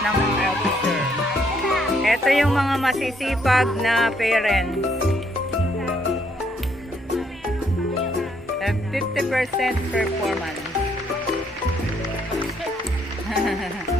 ng mga officer. Ito yung mga masisipag na parents. At 50% performance.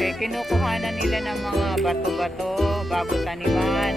Okay, kinukuhanan nila ng mga bato-bato bago taniman.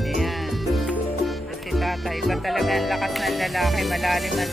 Ayan. Ito si tatay. Iba talaga ang lakas ng lalaki. Malalim ang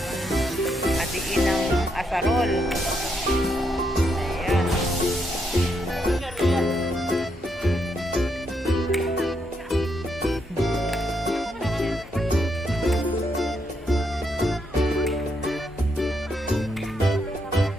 atiin ng asarol. Ayan.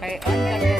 Kay on the go.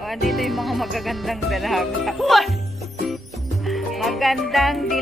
O, andito yung mga magagandang dalaga. Magandang dilag.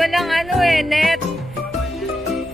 Walang ano eh, net.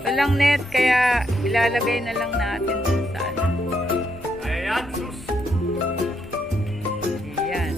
Walang net, kaya ilalagay na lang natin dun sa ano. Ayan, sus. Ayan.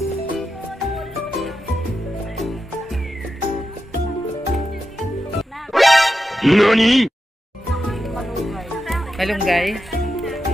NANI? Malunggay.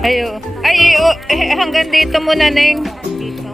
Ay, oh. Ay, oh, eh, hanggang dito muna, Neng.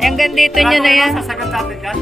Hanggang dito nyo na yan.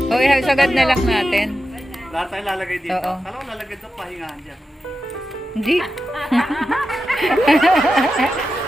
O, oh, sagad na lang natin. Lahat tayo lalagay dito. Oo. Kala ko lalagay dito, pahingahan dyan. Hindi.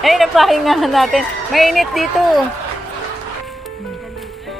Ay, napahingahan natin. Mainit dito.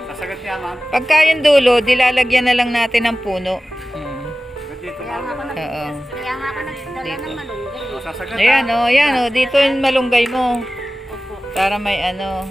Sasagad niya, ma'am. Pagka yung dulo, dilalagyan na lang natin ng puno. Sasagad dito, Kaya nga ako ma'am. nag Oo. Kaya nga ako nagdala Dito. ng malunggay. O, sasagad Ayan, na. oh, ayan, oh. Dito yung malunggay mo. Opo. Para may ano.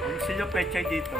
Ang silyo pechay dito.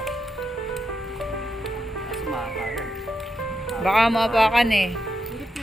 Baka maapakan eh.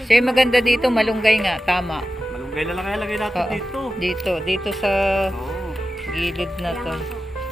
Kasi maganda dito, malunggay nga. Tama. Malunggay na lang kaya lagay natin Oo. dito. Dito, dito sa Oo. gilid na to.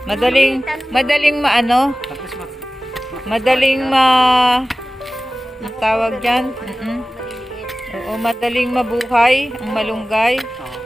Madaling, madaling maano, At least mas... madaling ma... Ang tawag dyan? Mm-mm. Oo, madaling mabuhay ang malunggay. Oo.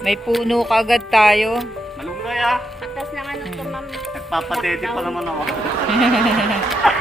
May puno kagad tayo. Malunggay ah. Atas ng ano to, ma'am. Nagpapadede pa naman ako.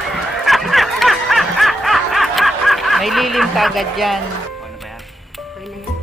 May lilim kagad dyan. Ano ba yan? Okay na yan.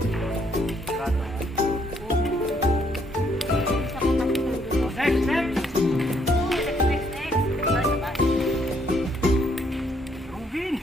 Next, next! Rubin!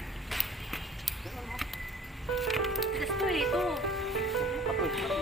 Tigas to eh, ito.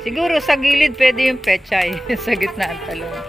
Siguro sa gilid pwede yung pechay. sa gitna ang talong.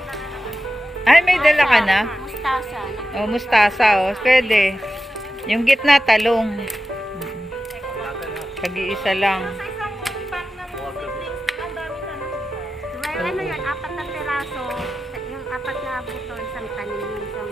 Ay, may dala ka na? Mustasa. O, mustasa. O, pwede. Yung gitna talong. Pag-iisa lang. Diba, ano yun, apat na piraso, yung apat na buto, isang tanim yung isang...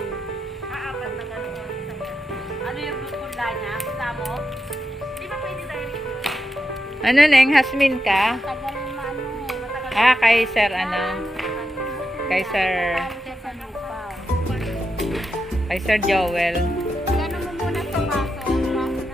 Ah, apat na isang Ano yung bukula niya? Kasamo? Di ba pwede yun? Ano, Neng? Hasmin ka? Tagal. Ah, kay Sir, ano? Kay Sir, kay Sir Joel.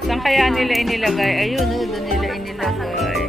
Saan kaya nila inilagay? Ayun, oh, doon nila inilagay.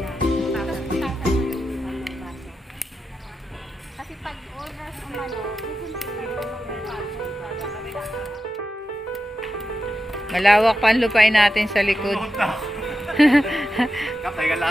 Kasi pag oras umano, Malawak pa ang lupain natin sa likod.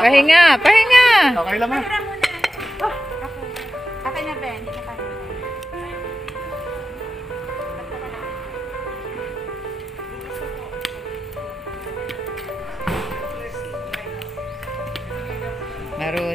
Pahinga, pahinga! Okay lang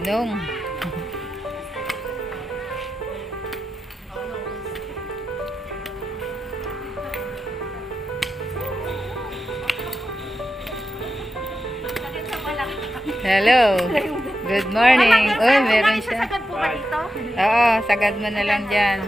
Marunong. Hello. Good morning. Uy, meron siya. Oo, sagad mo na lang dyan.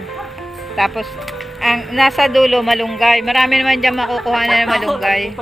Tapos, ang nasa dulo, malunggay. Marami naman dyan makukuha na ng malunggay.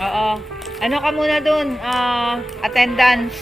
Oo. Ano ka muna dun? Ah, attendance.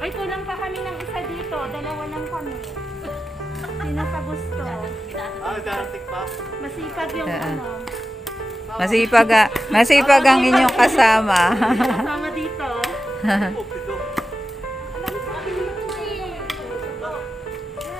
Ay, kulang pa kami ng isa dito. Dalawa lang kami. Sino sa gusto? Ah, darating pa. Masipag yung Oo. ano. Masipag, ah- masipag ang inyong kasama. Kasama dito.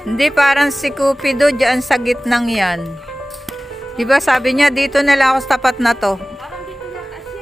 Hindi parang si Cupido dyan sa gitnang yan. Di ba sabi niya, dito na lang ako sa tapat na to. Parang dito na kasi.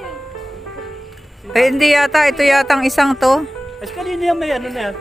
Eh, hindi yata. Ito yatang isang to. Ay, kanina yan may ano na yan.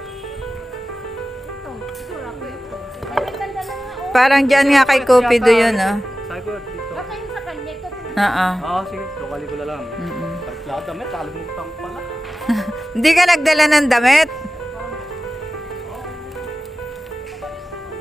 Parang dyan nga kay Cupido yun, ah. Sabi ko, dito. Baka yung sa kanya. Ito. Oo. Oo, sige. Tukali ko na lang. Mm-mm. Lahat damit, kalimutan ko pala. Hindi ka nagdala ng damit?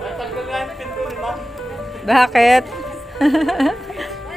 Ay, tanggal nga yung pinto ni ma'am. Bakit?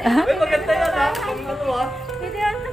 Ay, maganda yan ha. Pang ano ha.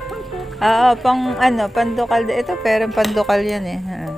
Pangkuk. Oo, pang ano, pandukal. Ito, pero pandukal yan eh. Ah.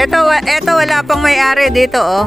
Ito, ito wala pang may-ari dito, oh.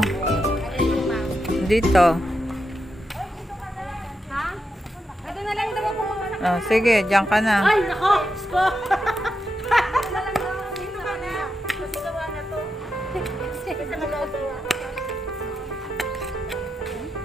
Dito. Oh, sige, diyan ka na. Ay, nako! Sko!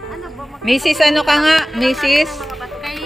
Ano Mrs. ano ka nga? Mrs. Kay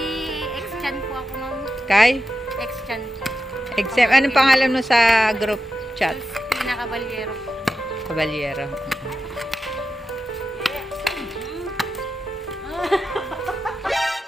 ex-chan po ako nung Kay? ex-chan po. Except, anong pangalan mo sa group chat? Pinakabalyero po. Caballero.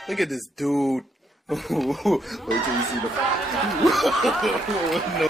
Look at this dude. Wait till you see the. no.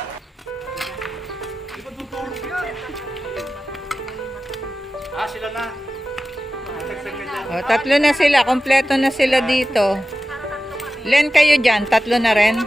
Ah, sila na. Oh, tatlo na sila. Kompleto na sila dito. Len, kayo dyan. Tatlo na rin.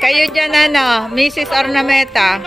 Kayo dyan, ano? Mrs. Ornameta.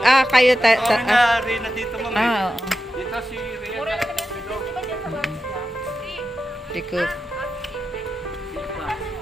Ah, kayo. Ta, ta, ah, na rin na dito ma'am. eh. ah, oo. Dito si Rian.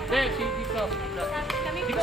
Hindi, si dito.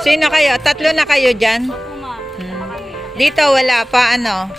Sino kayo? Tatlo na kayo dyan? Hmm. Dito wala pa, ano?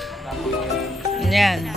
Yan.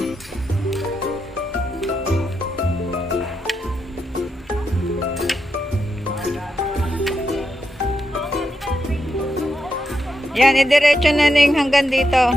Yan, idiretso na ning hanggang dito.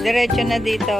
Diretso na dito.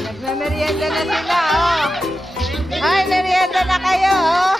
Nagme-merienda na sila, oh. Ay, merienda na kayo, oh.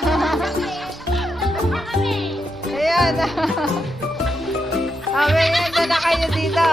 Ayan. Ah, merienda na kayo dito.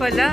भला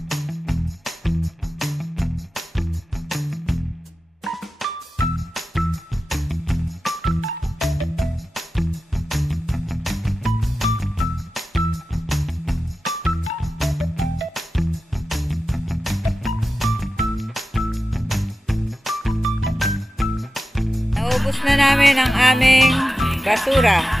na namin ang aming basura.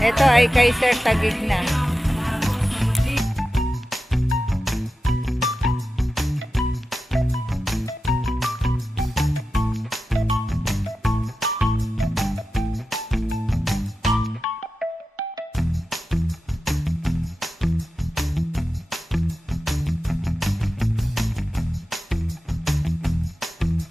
Ito ay kay Sir Tagig na.